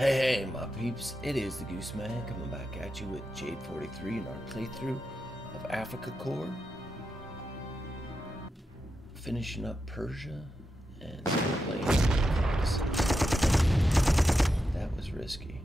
Hey, hey, my peeps, it is the Goose Man coming back at you with Jade 43 in our playthrough of Africa Korps. Finishing up Persia and still playing. That was risky.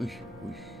Oof, oof.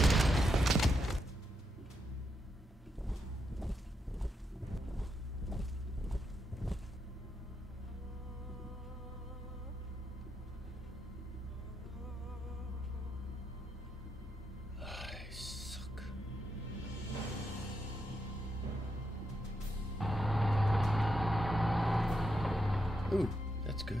Ooh, that's good.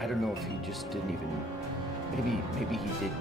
I don't know if he just didn't even. Maybe maybe he did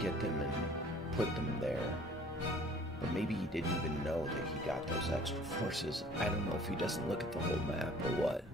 get them and put them there. But maybe he didn't even know that he got those extra forces. I don't know if he doesn't look at the whole map or what.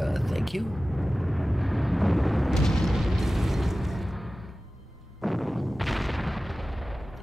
Uh, thank you.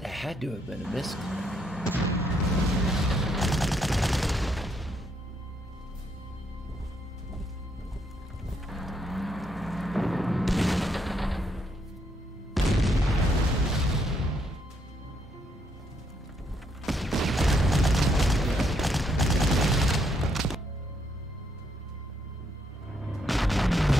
It had to have been a misclick.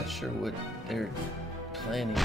Not sure what they're planning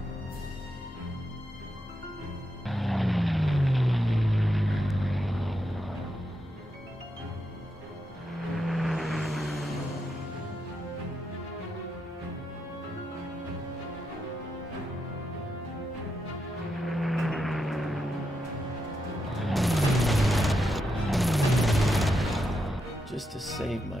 just to save my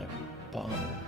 bomber.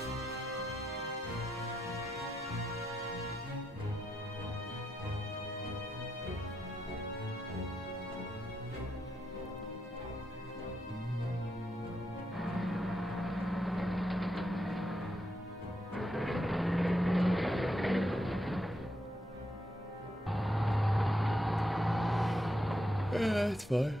Yeah, it's fine.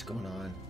What's going on?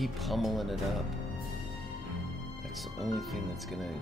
Keep pummeling it up. That's the only thing that's gonna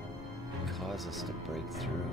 cause us to break through.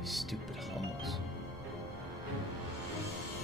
These stupid hummels.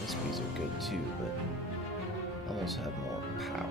SPs are good too, but hummels have more power.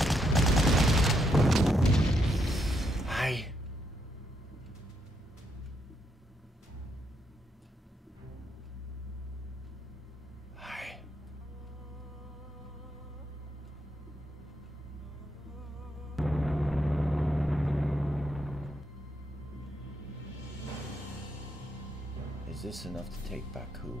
This enough to take Baku?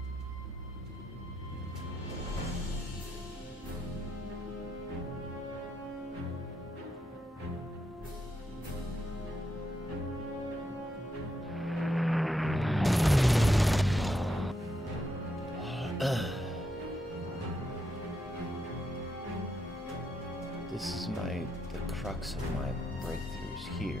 Of my breakthroughs here.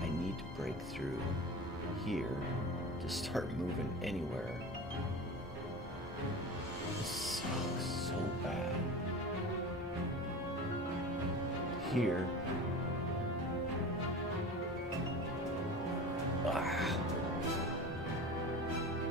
I need to break through here to start moving anywhere. This sucks so bad. Here. Ah.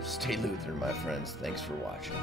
Stay Lutheran, my friends. Thanks for watching.